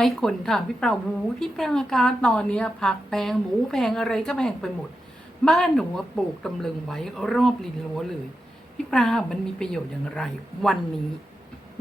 ให้คนถามพี่ปล่าหูพี่ปลาอาการตอนนี้ผักแพงหมูแพงอะไรก็แพงไปหมด บ้านหนูปลูกตำลึงไว้รอบริมรั้วเลย พี่ปลามันมีประโยชน์อย่างไร วันนี้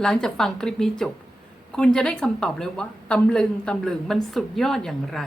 หลังจากฟังคลิปนี้จบ คุณจะได้คำตอบเลยว่าตำลึงตำลึงมันสุดยอดอย่างไร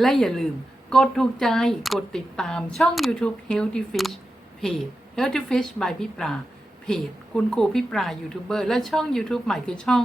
และอย่าลืมกดถูกใจกดติดตามช่อง YouTube Healthy Fish เพจ Healthy Fish by พี่ปลาเพจคุณครูพี่ปลายูทูบเบอร์และช่อง YouTube ใหม่คือช่อง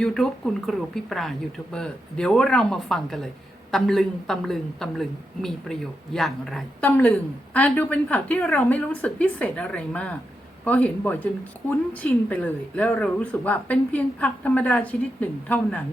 YouTube คุณครูพี่ปลายูทูบเบอร์เดี๋ยวเรามาฟังกันเลยตำลึงตำลึงตำลึงมีประโยชน์อย่างไรตำลึงอาจดูเป็นผักที่เราไม่รู้สึกพิเศษอะไรมากเพราะเห็นบ่อยจนคุ้นชินไปเลย แล้วเรารู้สึกว่าเป็นเพียงผักธรรมดาชนิดหนึ่งเท่านั้น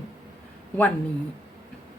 วันนี้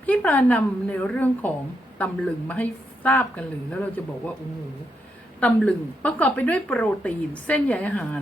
พี่ปลานำในเรื่องของตำลึงมาให้ทราบกันเลยแล้วเราจะบอกว่าโอ้โหตำลึงประกอบไปด้วยโปรตีน เส้นใยอาหาร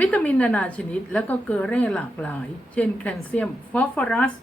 วิตามินนานาชนิด และก็เกลือแร่หลากหลาย เช่นแคลเซียม ฟอสฟอรัส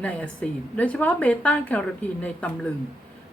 ไนอาซีน โดยเฉพาะเบต้าแคโรทีนในตำลึง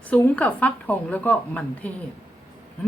สูงกับฟักทองแล้วก็มันเทศ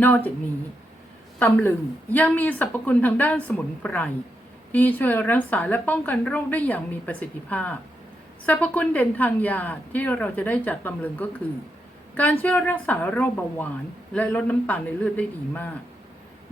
นอกจากนี้ตำลึงยังมีสรรพคุณทางด้านสมุนไพร ที่ช่วยรักษาและป้องกันโรคได้อย่างมีประสิทธิภาพ สรรพคุณเด่นทางยาที่เราจะได้จากตำลึงก็คือ การช่วยรักษาโรคเบาหวาน และลดน้ำตาลในเลือดได้ดีมาก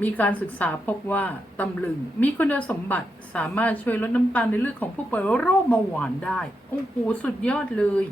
มีการศึกษาพบว่าตำลึงมีคุณสมบัติสามารถช่วยลดน้ำตาลในเลือดของผู้ป่วยโรคเบาหวานได้โอ้โหสุดยอดเลย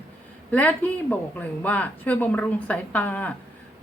และที่บอกเลยว่าช่วยบำรุงสายตา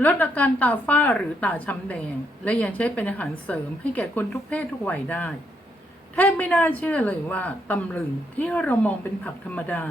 ลดอาการตาฝ้าหรือตาช้ำแดง และยังใช้เป็นอาหารเสริมให้แก่คนทุกเพศทุกวัยได้แทบไม่น่าเชื่อเลยว่าตำลึงที่เรามองเป็นผักธรรมดา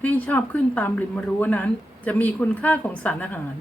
ที่ชอบขึ้นตามริมรั้วนั้น จะมีคุณค่าของสารอาหาร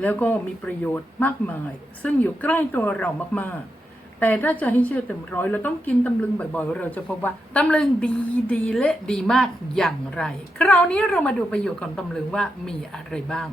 แล้วก็มีประโยชน์มากมาย ซึ่งอยู่ใกล้ตัวเรามาก ๆ แต่ถ้าจะให้เชื่อเต็มร้อยเราต้องกินตำลึงบ่อยๆ เราจะพบว่าตำลึงดีดีและดีมากอย่างไร คราวนี้เรามาดูประโยชน์ของตำลึงว่ามีอะไรบ้าง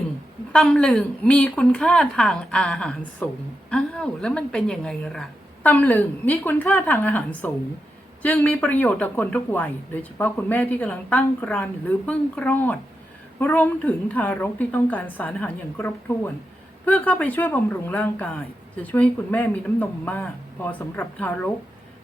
1. ตำลึงมีคุณค่าทางอาหารสูง อ้าวแล้วมันเป็นยังไงล่ะตำลึงมีคุณค่าทางอาหารสูง จึงมีประโยชน์ต่อคนทุกวัย โดยเฉพาะคุณแม่ที่กำลังตั้งครรภ์หรือเพิ่งคลอด รวมถึงทารกที่ต้องการสารอาหารอย่างครบถ้วน เพื่อเข้าไปช่วยบำรุงร่างกาย จะช่วยให้คุณแม่มีน้ำนมมาก พอสำหรับทารก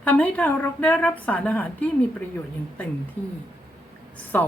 ทำให้ทารกได้รับสารอาหารที่มีประโยชน์อย่างเต็มที่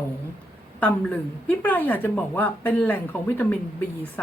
2. ตำลึงพี่ปลายอยากจะบอกว่าเป็นแหล่งของวิตามิน B3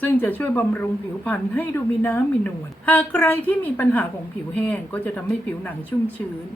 ซึ่งจะช่วยบำรุงผิวพรรณให้ดูมีน้ำมีนวลหากใครที่มีปัญหาของผิวแห้งก็จะทำให้ผิวหนังชุ่มชื้น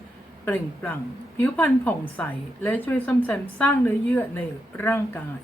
เปล่งปลั่ง ผิวพรรณผ่องใส และช่วยซ่อมแซมสร้างเนื้อเยื่อในร่างกาย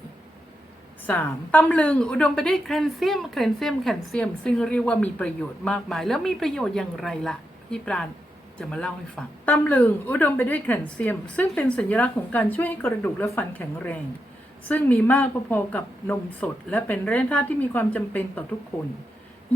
3. ตำลึงอุดมไปด้วยแคลเซียมแคลเซียมแคลเซียม ซึ่งเรียกว่ามีประโยชน์มากมาย แล้วมีประโยชน์อย่างไรล่ะพี่ปราณจะมาเล่าให้ฟังตำลึงอุดมไปด้วยแคลเซียม ซึ่งเป็นสัญลักษณ์ของการช่วยให้กระดูกและฟันแข็งแรง ซึ่งมีมากพอๆกับนมสด และเป็นแร่ธาตุที่มีความจำเป็นต่อทุกคน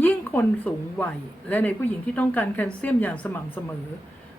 ยิ่งคนสูงวัยและในผู้หญิงที่ต้องการแคลเซียมอย่างสม่ำเสมอ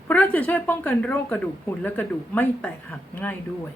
เพราะจะช่วยป้องกันโรคกระดูกพรุนและกระดูกไม่แตกหักง่ายด้วย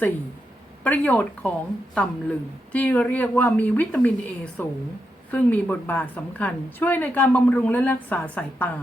4. ประโยชน์ของตำลึงที่เรียกว่ามีวิตามินเอสูง ซึ่งมีบทบาทสำคัญช่วยในการบำรุงและรักษาสายตา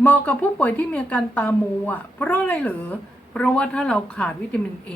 เหมาะกับผู้ป่วยที่มีอาการตามัว เพราะอะไรเหรอเพราะว่าถ้าเราขาดวิตามินเอ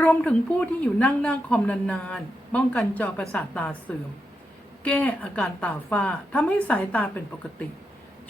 รวมถึงผู้ที่อยู่นั่งหน้าคอมนานๆป้องกันจอประสาทตาเสื่อม แก้อาการตาฝ้าทำให้สายตาเป็นปกติ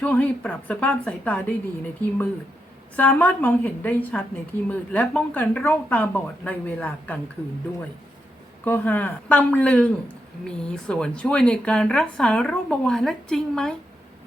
ช่วยให้ปรับสภาพสายตาได้ดีในที่มืด สามารถมองเห็นได้ชัดในที่มืด และป้องกันโรคตาบอดในเวลากลางคืนด้วยก็ 5. ตำลึง มีส่วนช่วยในการรักษาโรคเบาหวานและจริงไหม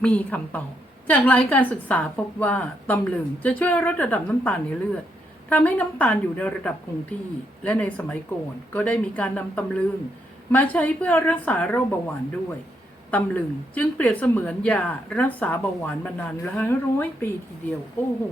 มีคำตอบ จากรายการศึกษาพบว่าตำลึงจะช่วยลดระดับน้ำตาลในเลือดทำให้น้ำตาลอยู่ในระดับคงที่ และในสมัยก่อนก็ได้มีการนำตำลึง มาใช้เพื่อรักษาโรคเบาหวานด้วย ตำลึง จึงเปรียบเสมือนยารักษาเบาหวานมานานหลายร้อยปีทีเดียว โอ้โห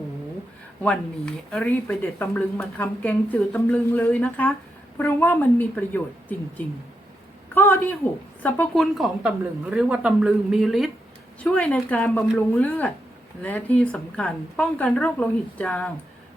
วันนี้รีบไปเด็ดตำลึงมาทำแกงจืดตำลึงเลยนะคะ เพราะว่ามันมีประโยชน์จริง ๆ ข้อที่ 6สรรพคุณของตำลึงเรียกว่าตำลึงมีฤทธิ์ช่วยในการบำรุงเลือด และที่สำคัญป้องกันโรคโลหิตจาง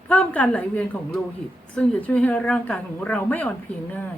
เพิ่มการไหลเวียนของโลหิต ซึ่งจะช่วยให้ร่างกายของเราไม่อ่อนเพลียง่าย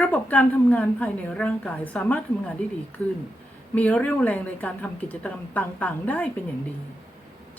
ระบบการทำงานภายในร่างกายสามารถทำงานได้ดีขึ้น มีเรี่ยวแรงในการทำกิจกรรมต่างๆ ได้เป็นอย่างดี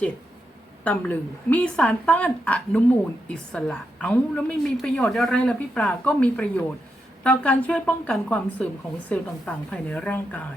7. ตำลึง มีสารต้านอนุมูลอิสระ เอาแล้วไม่มีประโยชน์อะไรล่ะพี่ปลาก็มีประโยชน์ ต่อการช่วยป้องกันความเสื่อมของเซลล์ต่างๆ ภายในร่างกาย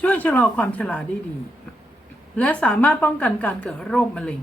ช่วยชะลอความชราได้ดี และสามารถป้องกันการเกิดโรคมะเร็ง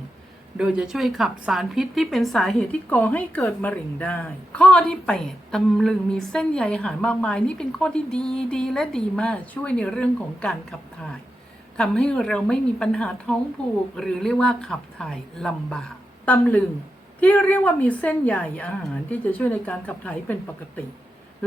โดยจะช่วยขับสารพิษที่เป็นสาเหตุที่ก่อให้เกิดมะเร็งได้ ข้อที่ 8 ตำลึงมีเส้นใยอาหารมากมายนี่เป็นข้อที่ดีดีและดีมากช่วยในเรื่องของการขับถ่ายทำให้เราไม่มีปัญหาท้องผูก หรือเรียกว่าขับถ่ายลำบากตำลึงที่เรียกว่ามีเส้นใยอาหารที่จะช่วยในการขับถ่ายเป็นปกติ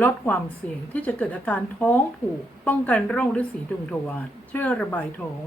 ลดความเสี่ยงที่จะเกิดอาการท้องผูก ป้องกันโรคฤทธิ์สีดวงทวารช่วยระบายท้อง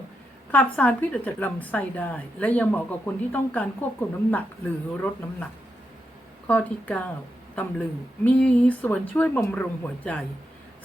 ขับสารพิษออกจากลำไส้ได้ และยังเหมาะกับคนที่ต้องการควบคุมน้ำหนักหรือลดน้ำหนัก ข้อที่ 9ตำลึงมีส่วนช่วยบำรุงหัวใจ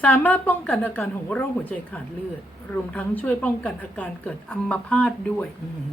สามารถป้องกันอาการของโรคหัวใจขาดเลือด รวมทั้งช่วยป้องกันอาการเกิดอัมพาตด้วย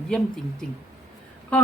เยี่ยมจริง ๆ ข้อ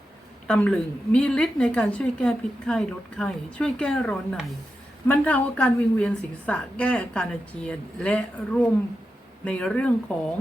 10ตำลึงมีฤทธิ์ในการช่วยแก้พิษไข้ลดไข้ช่วยแก้ร้อนในบรรเทาอาการวิงเวียนศีรษะแก้อาการอาเจียนและร่วมในเรื่องของ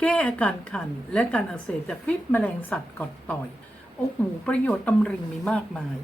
แก้อาการคัน และการอักเสบจากพิษแมลงสัตว์กอดต่อย โอ้โห ประโยชน์ตำลึงมีมากมาย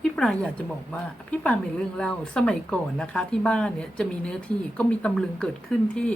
พี่ปลาอยากจะบอกว่า พี่ปลามีเรื่องเล่าสมัยก่อนนะคะ ที่บ้านเนี่ยจะมีเนื้อที่ก็มีตำลึงเกิดขึ้นที่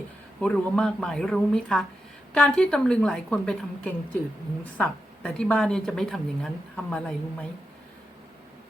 รั้วมากมายรู้ไหมคะ การที่ตำลึงหลายคนไปทำแกงจืดหมูสับแต่ที่บ้านเนี่ยจะไม่ทำอย่างนั้นทำอะไรรู้ไหม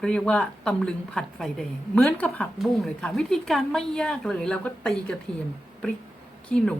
เรียกว่าตำลึงผัดไฟแดง เหมือนกับผักบุ้งเลยค่ะ วิธีการไม่ยากเลย เราก็ตีกระเทียมพริกขี้หนู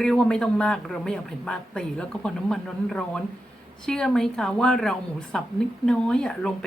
เรียกว่าไม่ต้องมากเราไม่เอากเผ็ดมากตีแล้วก็พอน้ำมันร้อนๆเชื่อไหมคะว่าเราหมูสับนิดน้อยอะลงไป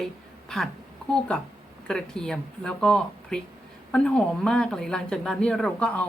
ผัดคู่กับกระเทียมแล้วก็พริก มันหอมมากเลยหลังจากนั้นเนี่ยเราก็เอา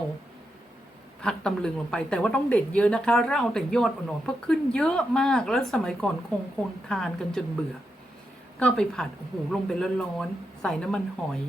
ผักตำลึงลงไป แต่ว่าต้องเด็ดเยอะนะคะเราเอาแต่ยอดอ่อนๆเพราะขึ้นเยอะมากแล้วสมัยก่อนคงคงทานกันจนเบื่อ ก็ไปผัดโอ้โหลงไปร้อนๆใส่น้ำมันหอย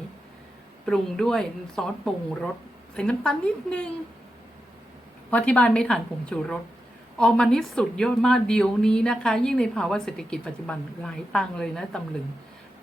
ปรุงด้วยซอสปรุงรสใส่น้ำตาลนิดนึง เพราะที่บ้านไม่ทานผงชูรสออกมานี่สุดยอดมากเดี๋ยวนี้นะคะ ยิ่งในภาวะเศรษฐกิจปัจจุบันหลายตังเลยนะตำลึง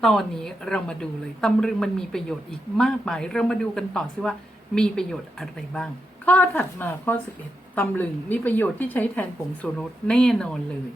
ตอนนี้เรามาดูเลยตำลึงมันมีประโยชน์อีกมากมาย เรามาดูกันต่อสิว่ามีประโยชน์อะไรบ้าง ข้อถัดมาข้อ 11ตำลึงมีประโยชน์ที่ใช้แทนผงชูรสแน่นอนเลย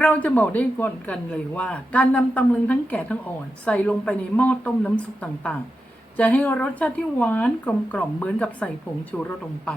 เราจะบอกได้ก่อนกันเลยว่า การนำตำลึงทั้งแก่ทั้งอ่อน ใส่ลงไปในหม้อต้มน้ำซุปต่างๆ จะให้รสชาติที่หวานกลมกล่อมเหมือนกับใส่ผงชูรสลงไป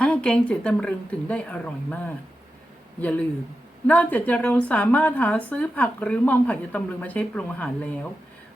อาแกงจืดตำลึงถึงได้อร่อยมาก อย่าลืม นอกจากจะเราสามารถหาซื้อผักหรือมองผักจากตำลึงมาใช้ปรุงอาหารแล้ว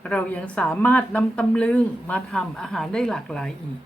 เรายังสามารถนำตำลึงมาทำอาหารได้หลากหลายอีก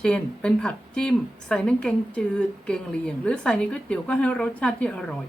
เช่น เป็นผักจิ้ม ใส่น้ำแกงจืด แกงเลียง หรือใส่ในก๋วยเตี๋ยวก็ให้รสชาติที่อร่อย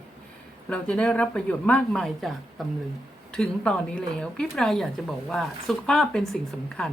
เราจะได้รับประโยชน์มากมายจากตำลึง ถึงตอนนี้แล้วพี่ปรายอยากจะบอกว่าสุขภาพเป็นสิ่งสำคัญ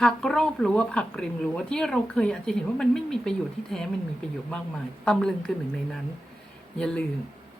ผักรอบรั้วผักริมรั้วที่เราเคยอาจจะเห็นว่ามันไม่มีประโยชน์ที่แท้มันมีประโยชน์มากมายตำลึงคือหนึ่งในนั้น อย่าลืม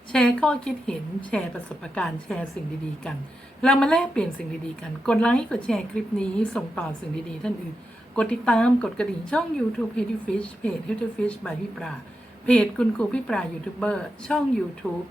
แชร์ข้อคิดเห็นแชร์ประสบการณ์แชร์สิ่งดีๆกัน เรามาแลกเปลี่ยนสิ่งดีๆกัน กดไลค์กดแชร์คลิปนี้ส่งต่อสิ่งดีๆท่านอื่น กดติดตามกดกระดิ่งช่อง YouTube h e a d y Fish เพจ h e a d y Fish by พี่ปราเพจคุณครูพี่ปรายูทูบเบอร์ช่อง YouTube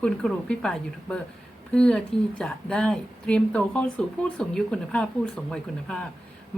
คุณครูพี่ปรายูทูบเบอร์เพื่อที่จะได้เตรียมโตวเข้าสู่ผู้สูงอายุคุณภาพผู้สูงวัยคุณภาพ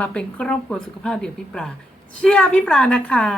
มาเป็นครอบครัวสุขภาพเดี่ยวพี่ปลาเชียร์พี่ปลานะคะ